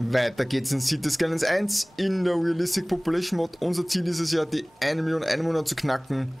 Weiter geht's in Cities Skylines 1 in der Realistic Population Mod. Unser Ziel ist es ja, die 1 Million Einwohner zu knacken.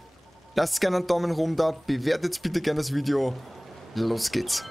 Lasst gerne einen Daumen hoch da, bewertet bitte gerne das Video. Los geht's.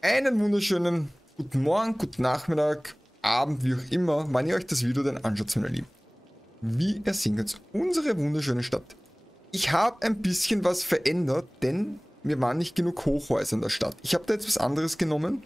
Einen wunderschönen guten Morgen, guten Nachmittag, Abend, wie auch immer, wann ihr euch das Video denn anschaut, meine Lieben. Wie ihr seht jetzt unsere wunderschöne Stadt. Ich habe ein bisschen was verändert, denn mir waren nicht genug Hochhäuser in der Stadt. Ich habe da jetzt was anderes genommen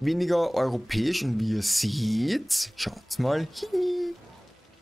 weniger europäisch und wie ihr seht, schaut's mal,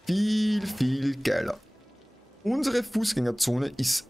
viel, viel geiler. Unsere Fußgängerzone ist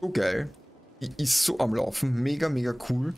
so geil. Die ist so am Laufen. Mega, mega cool.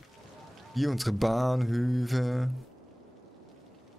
Hier unsere Bahnhöfe.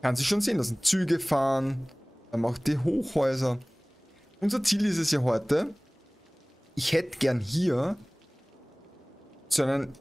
Kann sich schon sehen, da sind Züge fahren. Dann auch die Hochhäuser. Unser Ziel ist es ja heute. Ich hätte gern hier so einen,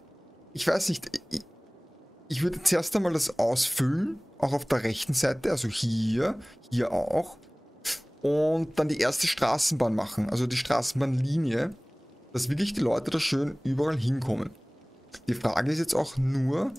ich weiß nicht, ich, ich würde zuerst einmal das ausfüllen, auch auf der rechten Seite, also hier, hier auch. Und dann die erste Straßenbahn machen, also die Straßenbahnlinie, dass wirklich die Leute da schön überall hinkommen. Die Frage ist jetzt auch nur,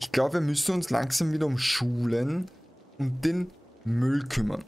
ich glaube, wir müssen uns langsam wieder um Schulen und den Müll kümmern.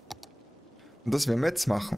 Und das werden wir jetzt machen.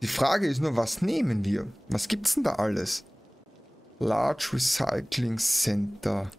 Die Frage ist nur, was nehmen wir? Was gibt's denn da alles? Large Recycling Center.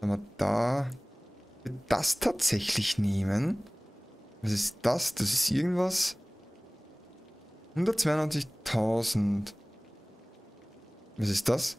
Wenn wir da das tatsächlich nehmen. Was ist das? Das ist irgendwas. 192.000. Was ist das?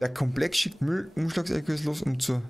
Der Komplex schickt Müll, Umschlags-LKWs los, um zu...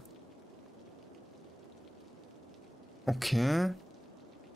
Okay.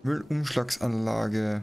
Müllumschlagsanlage.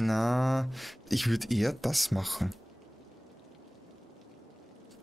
Na, ich würde eher das machen.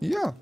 Ja,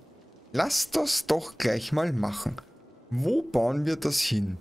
lass das doch gleich mal machen. Wo bauen wir das hin?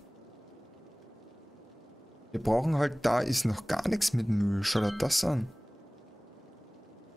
Wir brauchen halt, da ist noch gar nichts mit Müll. Schau dir das an.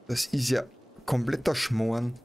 Das ist ja kompletter Schmoren.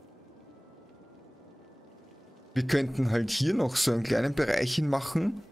Wir könnten halt hier noch so einen kleinen Bereich hinmachen,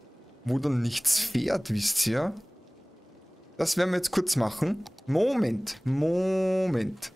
wo dann nichts fährt, wisst ihr? Das werden wir jetzt kurz machen. Moment, Moment.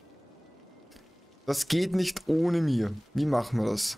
Das geht nicht ohne mir. Wie machen wir das?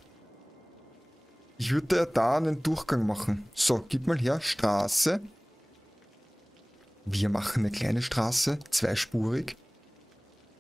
Ich würde da einen Durchgang machen. So, gib mal her. Straße. Wir machen eine kleine Straße, zweispurig.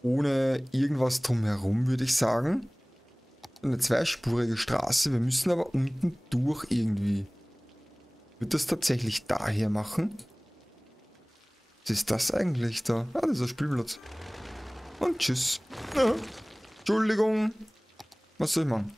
Ohne irgendwas drumherum, würde ich sagen. Eine zweispurige Straße. Wir müssen aber unten durch irgendwie. Ich würde das tatsächlich daher machen. Was ist das eigentlich da? Ah, das ist ein Spielplatz. Und tschüss. Ja. Entschuldigung. Was soll ich machen?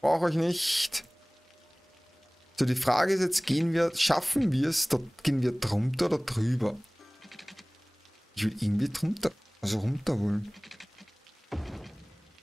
Brauche euch nicht. So, die Frage ist jetzt, gehen wir, schaffen wir es, gehen wir drunter oder drüber? Ich will irgendwie drunter, also runter wollen.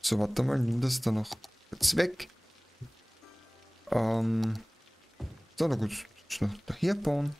So, warte mal, nimm das da noch kurz weg. Ähm, so, na gut, noch daher bauen.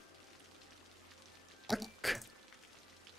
Zack.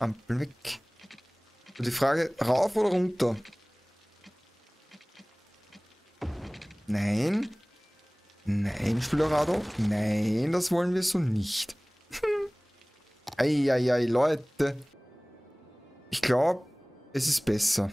Ampel weg. Die Frage, rauf oder runter? Nein. Nein, Spielerado. Nein, das wollen wir so nicht. Eieiei, Leute. Ich glaube, es ist besser.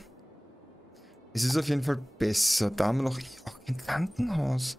Es ist auf jeden Fall besser. Da haben wir noch auch ein Krankenhaus.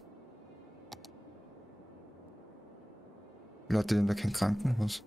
Leute, denn da kein Krankenhaus?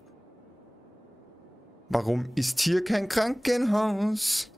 Warum ist hier kein Krankenhaus?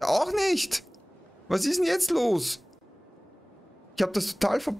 Auch nicht. Was ist denn jetzt los? Ich habe das total ver...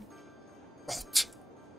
Gott,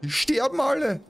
die sterben alle.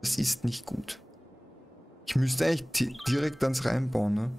Das ist nicht gut. Ich müsste eigentlich direkt ans reinbauen, ne?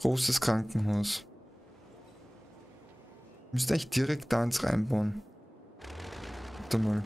Großes Krankenhaus. Ich müsste eigentlich direkt da ins reinbauen. Warte mal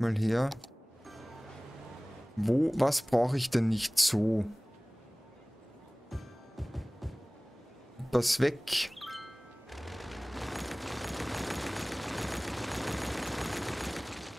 mal her. Wo, was brauche ich denn nicht so? Was weg.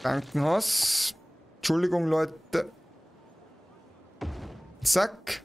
Krankenhaus. Entschuldigung, Leute. Zack.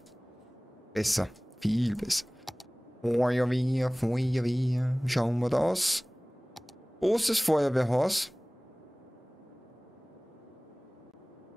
Besser. Viel besser. Feuerwehr, Feuerwehr. Schauen wir das. Großes Feuerwehrhaus.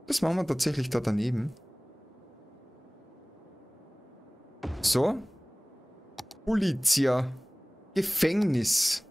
Das machen wir tatsächlich da daneben. So. Polizia. Gefängnis.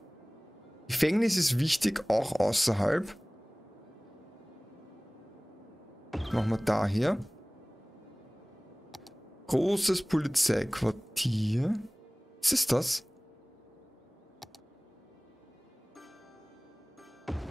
Gefängnis ist wichtig, auch außerhalb. Machen wir da hier. Großes Polizeiquartier. Was ist das?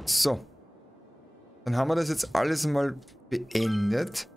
So. Dann haben wir das jetzt alles mal beendet.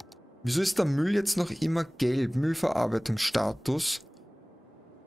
Wieso ist der Müll jetzt noch immer gelb? Müllverarbeitungsstatus.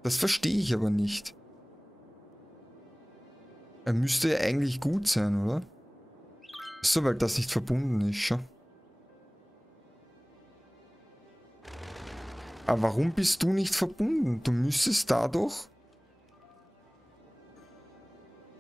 Das verstehe ich aber nicht. Er müsste ja eigentlich gut sein, oder? So, weil das nicht verbunden ist schon. Aber warum bist du nicht verbunden? Du müsstest dadurch...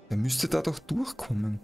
Er müsste da doch durchkommen.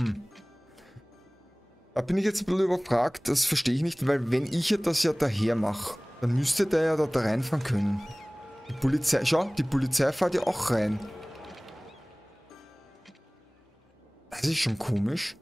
Hm. Da bin ich jetzt ein bisschen überfragt, das verstehe ich nicht, weil wenn ich das ja daher mache, dann müsste der ja da, da reinfahren können. Die Polizei, schau, die Polizei fährt ja auch rein. Das ist schon komisch.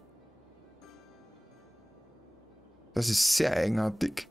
Das ist sehr eigenartig.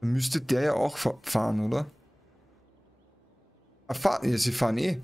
Dann müsste der ja auch fahren, oder? Ah, fahren, ja, sie fahren eh.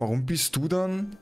Warum bist du dann...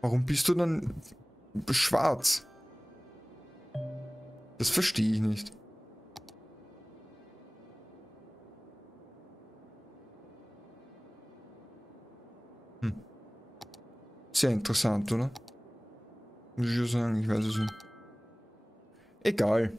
Warum bist du dann schwarz? Das verstehe ich nicht. Hm. Sehr interessant, oder? Muss ich ja sagen, ich weiß es nicht. Egal.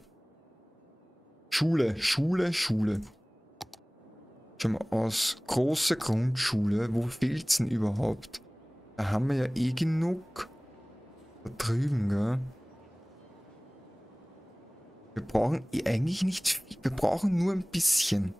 Schule, Schule, Schule. Schauen wir aus. Große Grundschule. Wo fehlt's denn überhaupt? Da haben wir ja eh genug. Da drüben, gell? Wir brauchen eh eigentlich nicht viel. Wir brauchen nur ein bisschen.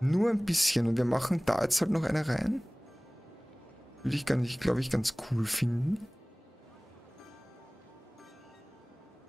Nur ein bisschen. Und wir machen da jetzt halt noch eine rein. Würde ich, gar nicht, glaube ich, ganz cool finden.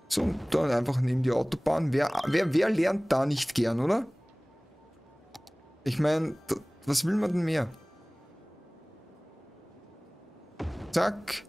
So, und dann einfach neben die Autobahn. Wer, wer, wer lernt da nicht gern, oder? Ich meine, was will man denn mehr? Zack.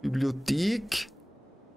Bibliothek.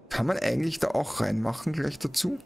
Kann man eigentlich da auch reinmachen gleich dazu.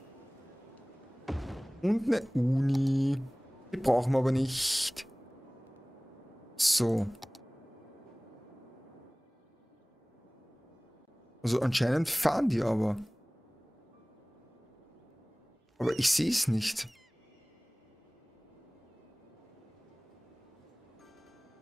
Und eine Uni. Die brauchen wir aber nicht. So. Also anscheinend fahren die aber. Aber ich sehe es nicht.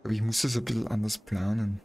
Aber ich muss das ein bisschen anders planen.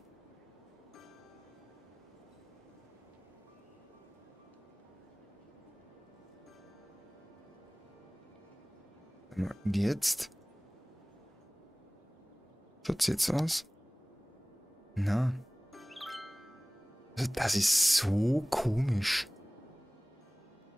Und jetzt? Schaut's jetzt aus? Na. Also das ist so komisch.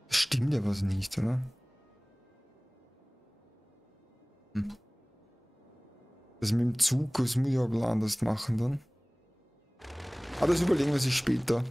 Das stimmt ja was nicht, oder? Hm. Das mit dem Zug, das muss ich aber anders machen dann. Aber das überlegen wir sich später.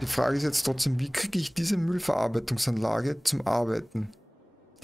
Die Frage ist jetzt trotzdem, wie kriege ich diese Müllverarbeitungsanlage zum Arbeiten?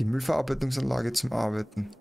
Die Müllverarbeitungsanlage zum Arbeiten.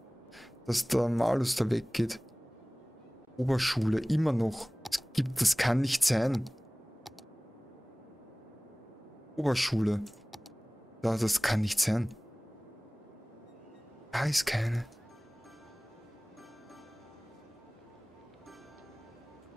Dass der Malus da weggeht. Oberschule, immer noch. Das, gibt, das kann nicht sein. Oberschule. Ja, das kann nicht sein. Da ist keine.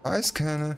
Da ist keine.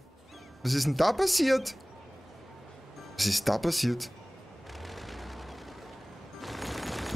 Was ist denn da passiert? Was ist da passiert?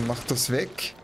Macht das weg.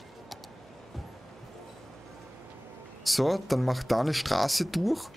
So, dann macht da eine Straße durch.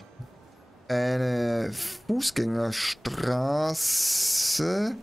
Eine Fußgängerstraße.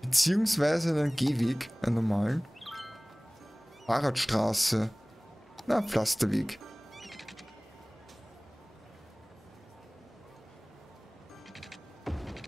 Beziehungsweise einen Gehweg, einen normalen. Fahrradstraße. Na, Pflasterweg.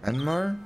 Einmal.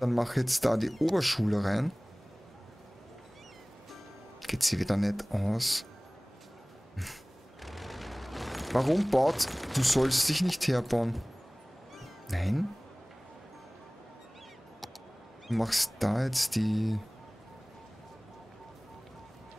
Dann mache jetzt da die Oberschule rein. Geht sie wieder nicht aus. Warum baut... Du sollst dich nicht herbauen. Nein. Du machst da jetzt die...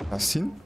Was hin?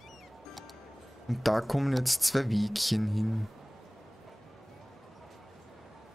Und da kommen jetzt zwei Wegchen hin.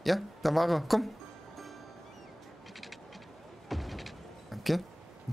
Ja, da war er. Komm. Danke.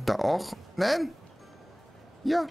Da auch. Nein. Ja.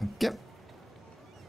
Danke.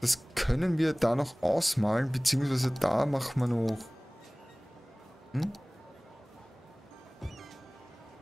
Das können wir da noch ausmalen, beziehungsweise da machen wir noch... Hm?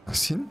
Was hin?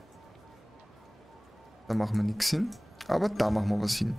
Da machen wir nichts hin. Aber da machen wir was hin.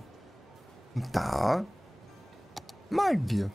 Und da malen wir.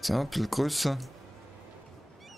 So, ein bisschen größer.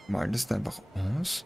Malen das da einfach aus.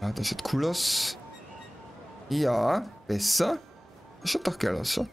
Ah, das sieht cool aus. Ja, besser. Das schaut doch geil aus, so.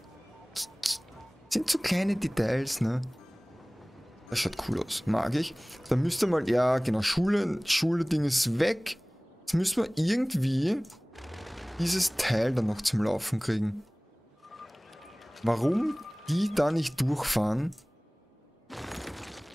Sind so kleine Details, ne? Das schaut cool aus. Mag ich. Dann müsste mal, ja, genau, Schule, Schule-Ding ist weg. Jetzt müssen wir irgendwie dieses Teil dann noch zum Laufen kriegen. Warum die da nicht durchfahren,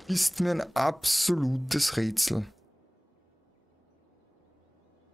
ist mir ein absolutes Rätsel.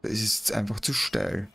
Das ist einfach zu steil.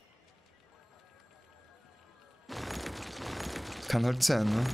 Kann halt sein, ne?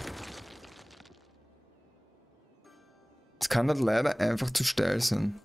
Es kann halt leider einfach zu steil sein.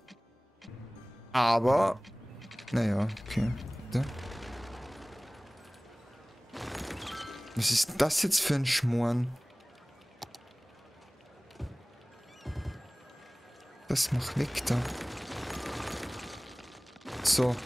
Aber, naja, okay. Bitte. Was ist das jetzt für ein Schmoren? Das mach weg da. So.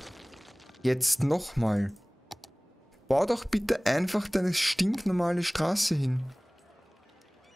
Jetzt nochmal. Bau doch bitte einfach deine stinknormale Straße hin.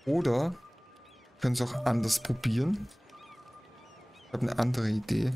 Oder können es auch anders probieren. Ich habe eine andere Idee.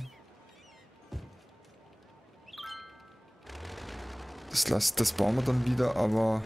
Das, lass, das bauen wir dann wieder, aber...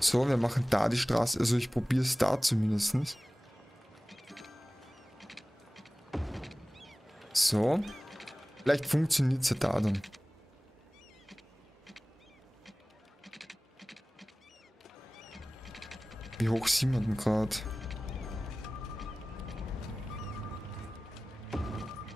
So, wir machen da die Straße. Also ich probiere es da zumindest. So. Vielleicht funktioniert es ja da dann. Wie hoch sind wir denn gerade?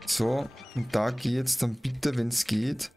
So, und da geht jetzt dann bitte, wenn es geht,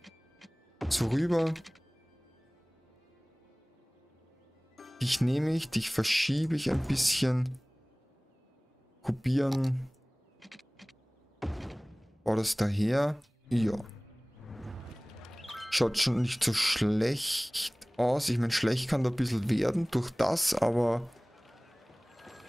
so rüber. Dich nehme ich, dich verschiebe ich ein bisschen. Kopieren. Bau das daher. Ja. Schaut schon nicht so schlecht aus. Ich meine, schlecht kann da ein bisschen werden durch das, aber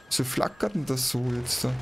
so flackert denn das so jetzt da?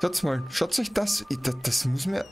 Schaut mal, schaut euch das, das, das muss mir...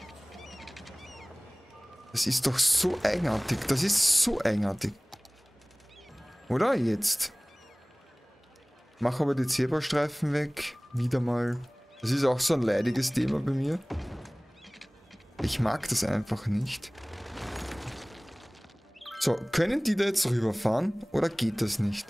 Das ist doch so eigenartig, das ist so eigenartig. Oder jetzt? Mach aber die Zebrastreifen weg, wieder mal. Das ist auch so ein leidiges Thema bei mir. Ich mag das einfach nicht. So, können die da jetzt rüberfahren oder geht das nicht?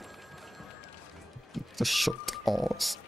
Das schaut aus.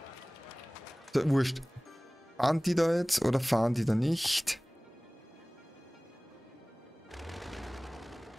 Wurscht. Fahren die da jetzt oder fahren die da nicht?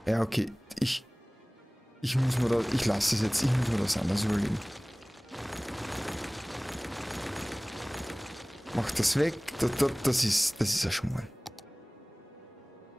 Ja, okay. Ich. Ich muss mir da. Ich lasse es jetzt. Ich muss mir das anders überlegen. Mach das weg. Da, da, das ist. Das ist ja schon mal.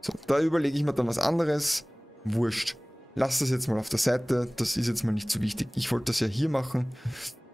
So, da überlege ich mir dann was anderes. Wurscht. Lass das jetzt mal auf der Seite. Das ist jetzt mal nicht so wichtig. Ich wollte das ja hier machen.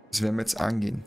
Das werden wir jetzt angehen.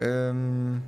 Ähm,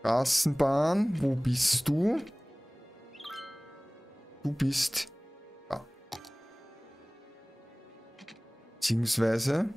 Straßenbahn, wo bist du? Du bist da. Beziehungsweise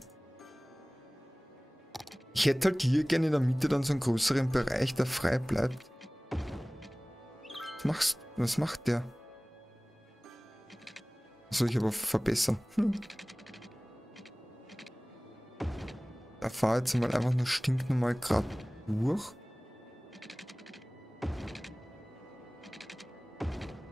ich hätte halt hier gerne in der Mitte dann so einen größeren Bereich, der frei bleibt. Was machst Was macht der? Soll ich aber verbessern. Hm. Da fahre jetzt mal einfach nur stinknormal gerade durch.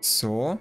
So.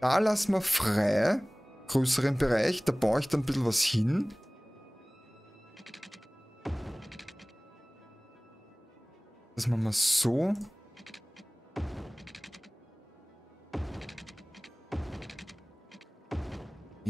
Da lassen wir frei. Größeren Bereich. Da baue ich dann ein bisschen was hin. Das machen wir so.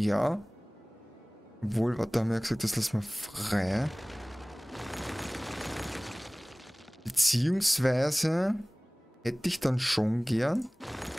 Ja. Obwohl, warte, haben wir ja gesagt, das lassen wir frei. Beziehungsweise hätte ich dann schon gern.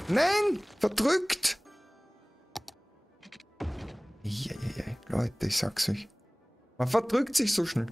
Nein! Verdrückt! Eieiei, Leute, ich sag's euch. Man verdrückt sich so schnell.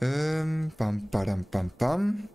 Ähm, bam, badam, bam, bam.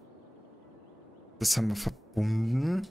Das haben wir verbunden.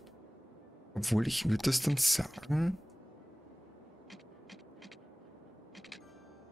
Obwohl ich würde das dann sagen,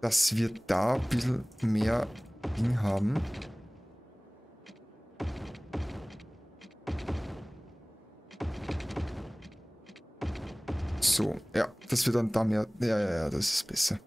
dass wir da ein bisschen mehr Ding haben. So, ja, dass wir dann da mehr... Ja, ja, ja, das ist besser.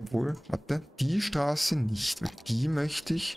Obwohl, warte, die Straße nicht, weil die möchte ich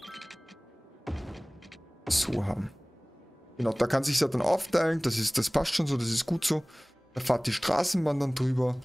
so haben. Genau, da kann sich ja dann aufteilen, das, ist, das passt schon so, das ist gut so. Da fährt die Straßenbahn dann drüber.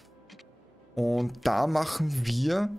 Und da machen wir,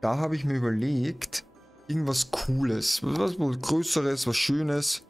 da habe ich mir überlegt, irgendwas Cooles, was, was Größeres, was Schönes,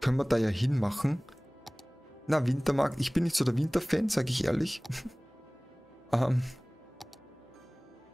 können wir da ja hinmachen. Na, Wintermarkt, ich bin nicht so der Winterfan, sage ich ehrlich. ähm,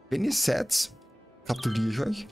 wenn ihr seid, gratuliere ich euch.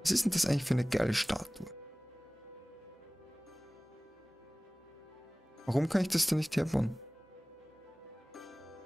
Was ist denn das eigentlich für eine geile Statue? Warum kann ich das da nicht herbauen?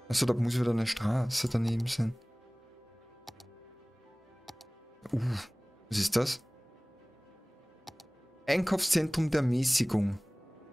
Achso, da muss wieder eine Straße daneben sein. Uh, was ist das? Einkaufszentrum der Mäßigung.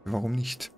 Warum nicht?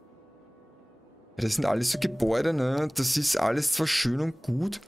Ja, das sind alles so Gebäude, ne? Das ist alles zwar schön und gut,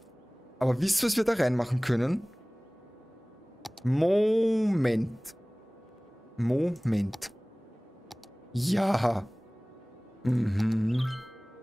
aber wisst ihr, was wir da reinmachen können? Moment. Moment. Ja. Mhm.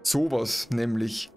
Sowas nämlich.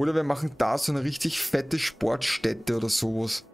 Oder wir machen da so eine richtig fette Sportstätte oder sowas.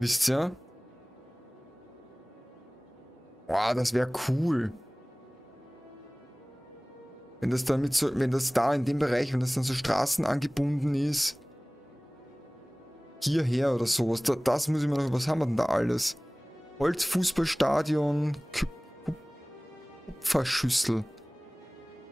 Wisst ihr? Boah, das wäre cool. Wenn das dann mit so, wenn das da in dem Bereich, wenn das dann so Straßen angebunden ist, hierher oder sowas, da, das muss ich mir noch, was haben wir denn da alles? Holzfußballstadion, Kupferschüssel.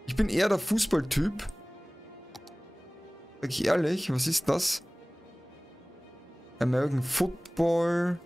Ich bin eher der Fußballtyp. Sag ich ehrlich, was ist das? American Football.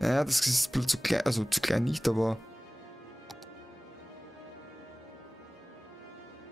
Ja, das ist zu klein, also zu klein nicht, aber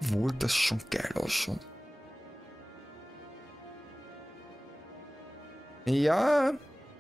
Obwohl das schon geil ausschaut. Ja,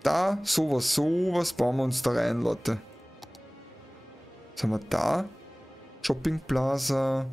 da, sowas, sowas bauen wir uns da rein, Leute. Was haben wir da? Shopping Plaza.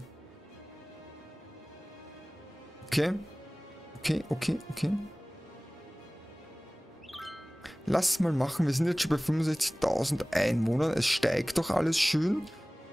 Okay. Okay, okay, okay. Lass mal machen. Wir sind jetzt schon bei 65.000 Einwohnern. Es steigt doch alles schön.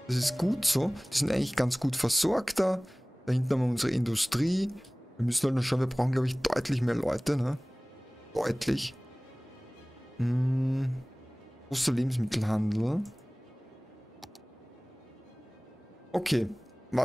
Das ist gut so. Die sind eigentlich ganz gut versorgt da. Da hinten haben wir unsere Industrie. Wir müssen halt noch schauen, wir brauchen, glaube ich, deutlich mehr Leute, ne? Deutlich. Hm. Großer Lebensmittelhandel. Okay.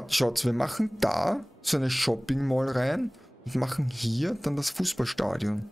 Schaut, wir machen da so eine Shopping Mall rein und machen hier dann das Fußballstadion.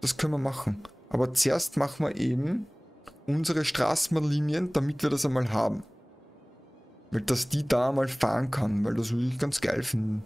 Das können wir machen. Aber zuerst machen wir eben unsere Straßenbahnlinien, damit wir das einmal haben. Weil dass die da mal fahren kann, weil das würde ich ganz geil finden.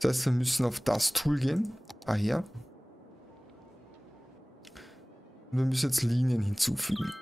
Das heißt, wir müssen auf das Tool gehen. Daher. Und wir müssen jetzt Linien hinzufügen.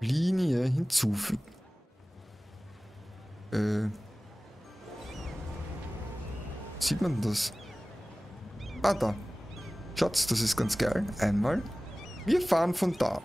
Linie hinzufügen. Äh. Sieht man das? Ah, da. Schatz, das ist ganz geil. Einmal. Wir fahren von da.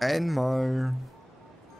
Einmal.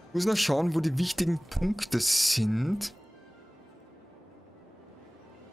Ich muss noch schauen, wo die wichtigen Punkte sind.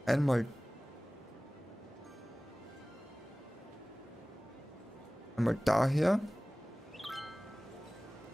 Einmal. Einmal daher.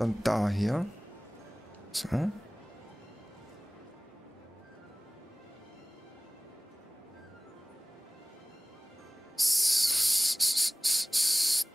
Dann daher. So.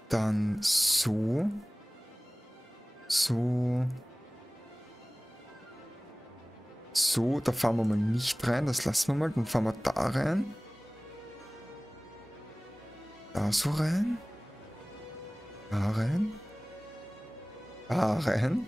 Dann so. So. So, da fahren wir mal nicht rein. Das lassen wir mal. Dann fahren wir da rein. Da so rein. Da rein. Da rein.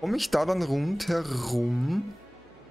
Komme ich da dann rundherum?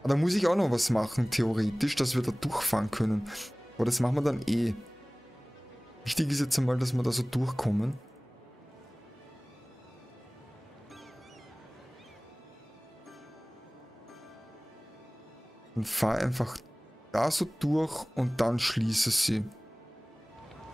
Ah, da muss ich auch noch was machen, theoretisch, dass wir da durchfahren können. Aber das machen wir dann eh. Wichtig ist jetzt einmal, dass wir da so durchkommen. Und fahr einfach da so durch und dann schließe sie.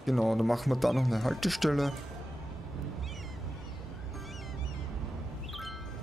Genau, dann machen wir da noch eine Haltestelle.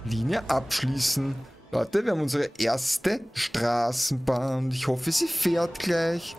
Linie abschließen. Leute, wir haben unsere erste Straßenbahn. Ich hoffe, sie fährt gleich.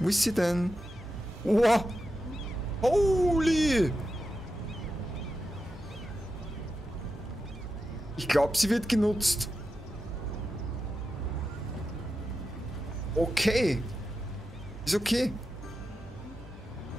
Wo ist sie denn? Wow! Holy! Ich glaube, sie wird genutzt. Okay. Ist okay.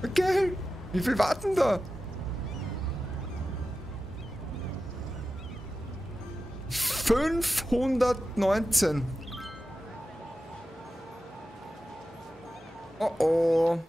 Okay. Wie viel warten da? 519. Oh oh.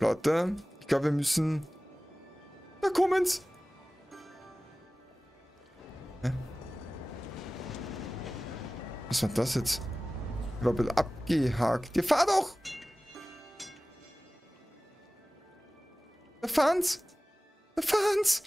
Leute, ich glaube, wir müssen... Da kommen's. Hä? Was war das jetzt? Ich war ein bisschen abgehakt. Ihr fahrt doch! Da fahren's! Da fahren's!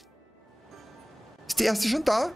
Ist die erste schon da?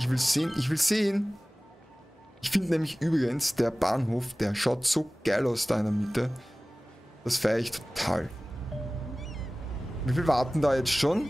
Ich will sehen, ich will sehen. Ich finde nämlich übrigens, der Bahnhof, der schaut so geil aus da in der Mitte. Das feiere ich total. Wie viel warten da jetzt schon?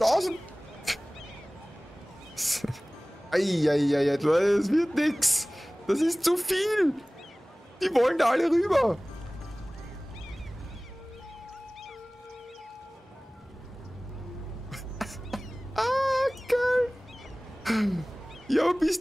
1000! Eieiei, das wird nix. Das ist zu viel. Die wollen da alle rüber.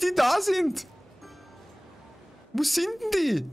Die da sind. Wo sind denn die?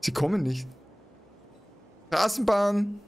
Sie kommen nicht. Straßenbahn.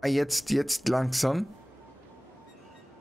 Ah, jetzt, jetzt langsam.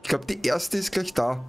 Ich glaube, die erste ist gleich da.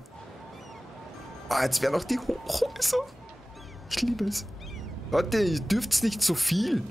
Ah, jetzt werden auch die Hochhäuser. Ich liebe es. Leute, ihr dürft nicht so viel.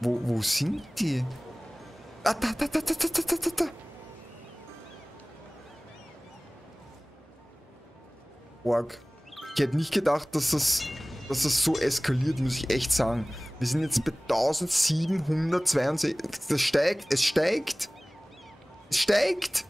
Wo, wo sind die? da, da, da, da, da, da, da, da. Org. Ich hätte nicht gedacht, dass das, dass das so eskaliert, muss ich echt sagen. Wir sind jetzt bei 1762. Das steigt, es steigt. Es steigt.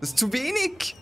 Das ist zu wenig.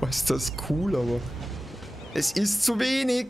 Was ist das cool, aber... Es ist zu wenig.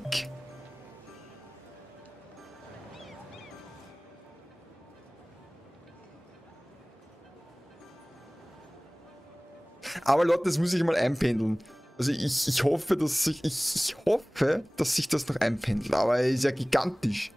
Aber Leute, das muss ich mal einpendeln. Also ich, ich hoffe, dass sich ich, ich hoffe, dass sich das noch einpendelt. Aber er ist ja gigantisch.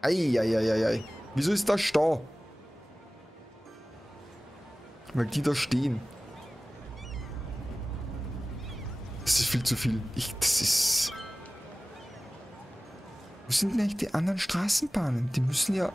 Eieieiei. Wieso ist da Stau? Weil die da stehen. Das ist viel zu viel. Ich, das ist... Wo sind denn eigentlich die anderen Straßenbahnen? Die müssen ja...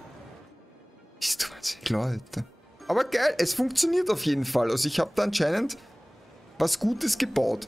Bist du was? Leute. Aber geil, es funktioniert auf jeden Fall. Also ich habe da anscheinend was Gutes gebaut.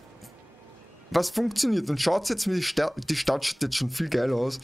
Was funktioniert. Und schaut jetzt, die, Stadt, die Stadt schaut jetzt schon viel geiler aus.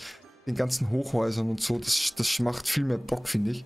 Den ganzen Hochhäusern und so. Das, das macht viel mehr Bock, finde ich.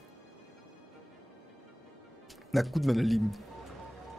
Na gut, meine Lieben.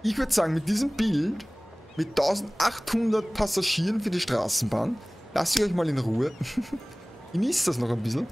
Ich würde sagen, mit diesem Bild, mit 1800 Passagieren für die Straßenbahn, lasse ich euch mal in Ruhe. Genießt das noch ein bisschen.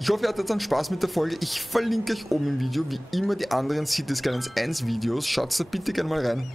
Ich hoffe, ihr hattet dann Spaß mit der Folge. Ich verlinke euch oben im Video, wie immer, die anderen City Skylines 1 Videos. Schaut da bitte gerne mal rein.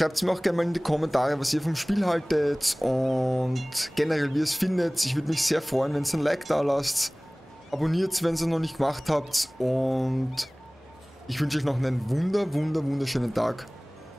Schreibt es mir auch gerne mal in die Kommentare, was ihr vom Spiel haltet und generell, wie ihr es findet. Ich würde mich sehr freuen, wenn ihr ein Like da lasst. Abonniert es, wenn ihr es noch nicht gemacht habt. Und ich wünsche euch noch einen wunder, wunder, wunderschönen Tag.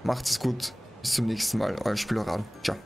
Macht es gut. Bis zum nächsten Mal. Euer Spieleran. Ciao.